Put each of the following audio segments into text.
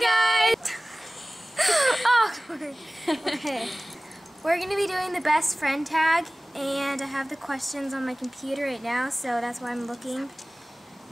Hi guys! Okay. We're going to be doing the best friend tag and I have the questions on my computer right now so that's why I'm looking.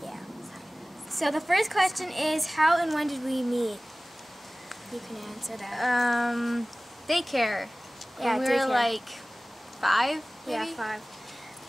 Yeah. So the first question is how and when did we meet? You can answer that. Um, daycare. Yeah, we were like five, Yeah, five.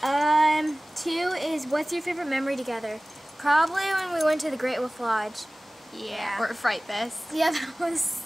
Um, two is what's your favorite memory together? Probably when we went to the Great Wolf Lodge. Yeah. Or Fright Fest. Yeah, that was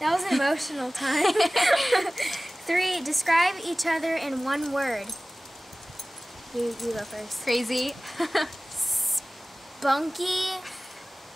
that was an emotional time. Three, describe each other in one word. You you go first. Crazy. Bunky.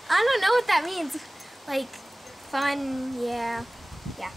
I don't know what that means. Like fun, yeah. Yeah.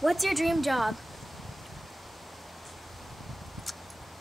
What's your dream job?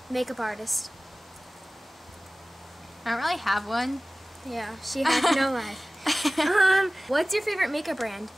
Makeup artist. I don't really have one. Yeah, she has no life. Um, what's your favorite makeup brand?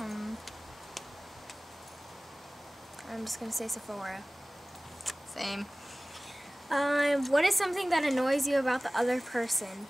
Um, I'm just gonna say Sephora. same. Um, what is something that annoys you about the other person?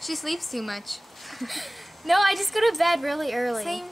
She sleeps too much. No, I just go to bed really early. Same.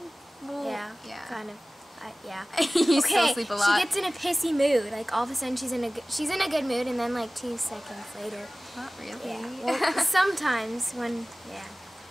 Yeah, Yeah. kind of. I, yeah. you okay, still sleep a lot. she gets in a pissy mood. Like all of a sudden she's in a good, she's in a good mood, and then like two seconds later, Not really. yeah. Well, sometimes when yeah,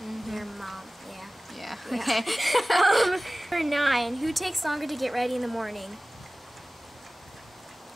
Mhm. your mom, yeah. Yeah. Yeah. Okay. um, number nine. Who takes longer to get ready in the morning?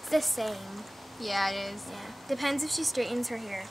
It's the same. yeah, it is. Yeah. Depends if she straightens her hair.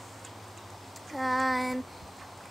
Um,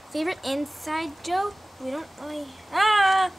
favorite inside joke? We don't really. Ah.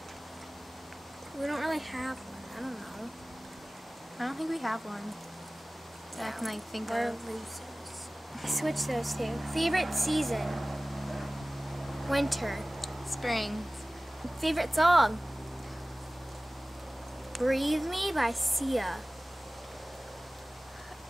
We don't really have one. I don't know. I don't think we have one that I can like think We're of. losers. Switch those two. Favorite season? Winter. Spring. Favorite song? Breathe Me by Sia.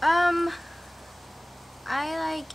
Um, I like.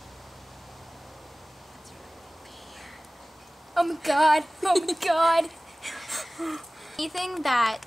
Oh my god. Oh my god. Anything that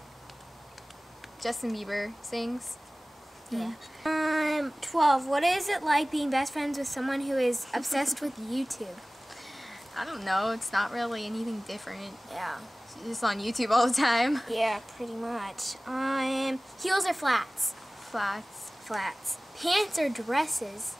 Justin Bieber sings. Yeah. Um, 12. What is it like being best friends with someone who is obsessed with YouTube? I don't know. It's not really anything different. Yeah. It's just on YouTube all the time. Yeah, pretty much. Um, heels or flats? Flats, Flats. Pants or dresses?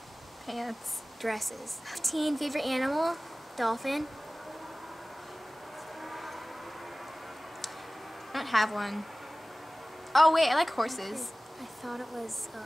pants. Dresses. 15. Favorite animal? Dolphin. I don't have one. Oh wait, I like horses. I thought it was, uh,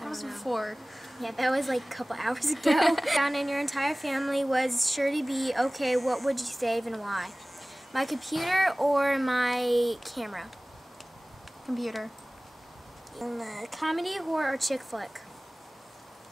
I That was know. before. Yeah, that was like a couple hours ago. Down in your entire family was sure to be okay. What would you save and why? My computer or my camera? Computer. Uh, comedy, horror, or chick flick?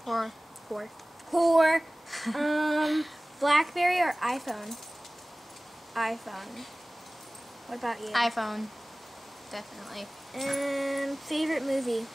Or Horror. Horror. um, BlackBerry or iPhone? iPhone. What about you? iPhone. Definitely. Um, favorite movie?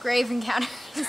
Grave Encounters.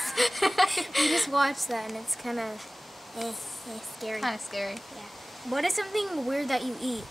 We just watched that and it's kind of eh, eh, scary. kind of scary. Yeah. What is something weird that you eat?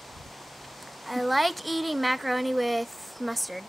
I like eating macaroni with mustard.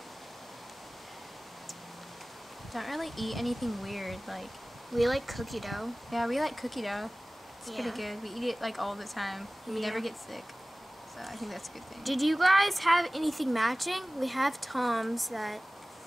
Don't really eat anything weird. Like, We like cookie dough. yeah, we like cookie dough. It's Yeah. pretty good. We eat it like all the time. We Yeah. never get sick. So I think that's a good thing. Did you guys have anything matching? We have TOMS that,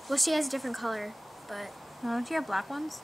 well, she has a different color, but Why don't you have black ones?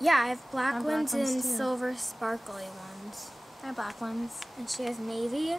yeah, I have black I have black ones ones and too. silver sparkly ones. I have black ones. And she has navy.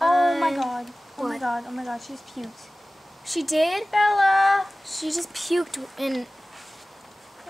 Oh my Um, god. Oh my god. Oh my god. She's puked. She did? Bella! She just puked in.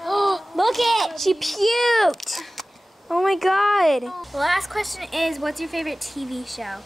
Oh, look it! She puked! Oh my god. The last question is what's your favorite TV show?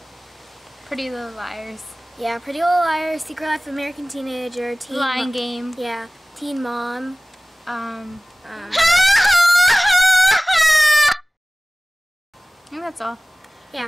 Pretty Little Liars. Yeah, Pretty Little Liars, Secret Life of American Teenager, Teen Lion Mo- Game. Yeah, Teen Mom. Um, Um, I think that's all. yeah.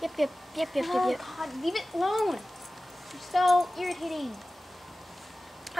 Yep, yep, yep, yep, yep, yep. god, leave it alone. You're so irritating.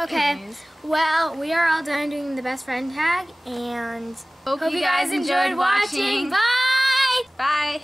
Okay. Anyways. Well, we are all done doing the best friend tag, and hope, hope you guys, guys enjoyed watching. watching. Bye. Bye.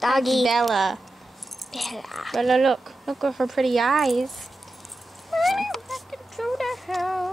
Doggy. Bella. Bella. Bella, look. Look at her pretty eyes. I can the house.